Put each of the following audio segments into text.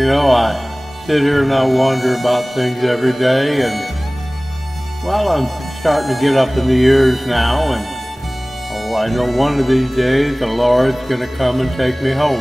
You know, I sit here and I wonder about things every day, and well, I'm starting to get up in the years now, and oh, I know one of these days the Lord's going to come and take me home.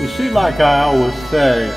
You see, like I always say,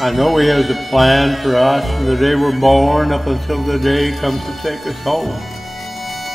I know He has a plan for us from the day we're born up until the day He comes to take us home.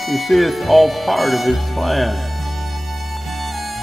You see, it's all part of His plan.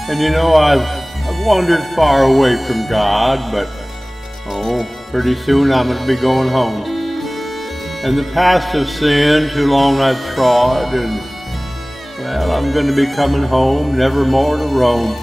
And you know, I've I've wandered far away from God, but oh, pretty soon I'm going to be going home. And the paths of sin too long I've trod, and well, I'm going to be coming home, never more to roam.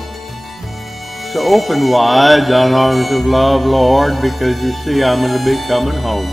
So open wide thine arms of love, Lord, because you see I'm going to be coming home.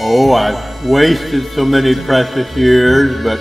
Oh, I've wasted so many precious years, but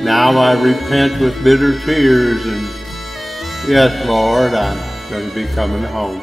now I repent with bitter tears and Yes, Lord, I'm going to be coming home.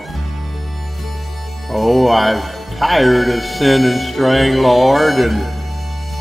Oh, I'm tired of sin and straying, Lord, and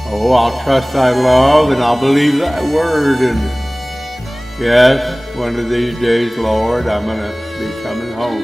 oh, I'll trust thy love and I'll believe thy word. And yes, one of these days, Lord, I'm going to be coming home.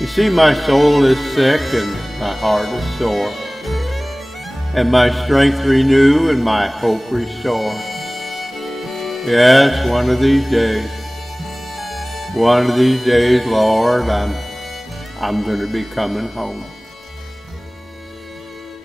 You see, my soul is sick and my heart is sore, and my strength renew and my hope restore. Yes, one of these days. One of these days, Lord, I'm, I'm going to be coming home.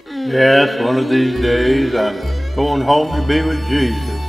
Yes, one of these days I'm going home to be with Jesus.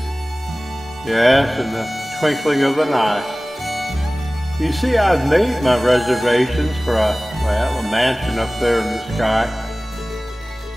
Yes, in the twinkling of an eye. You see, I've made my reservations for a, well, a mansion up there in the sky.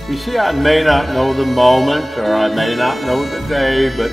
You see, I may not know the moment or I may not know the day, but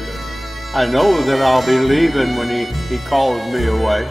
I know that I'll be leaving when he, he calls me away.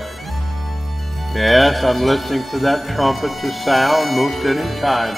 Yes, I'm listening for that trumpet to sound most any time.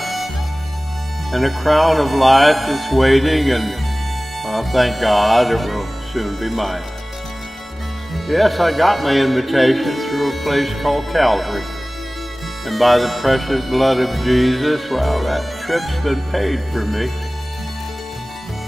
And a crown of life is waiting, and well, thank God it will soon be mine. Yes, I got my invitation through a place called Calvary. And by the precious blood of Jesus, well, that trip's been paid for me.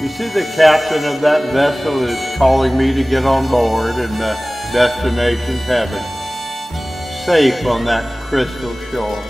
You see, the captain of that vessel is calling me to get on board, and the destination's heaven, safe on that crystal shore,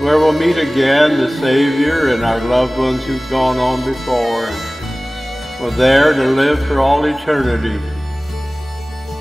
where we'll meet again the Savior and our loved ones who've gone on before, and we're there to live for all eternity.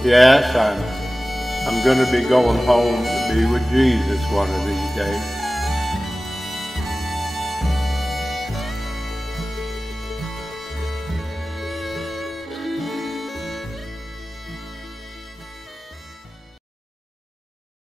Yes, I'm, I'm going to be going home to be with Jesus one of these days.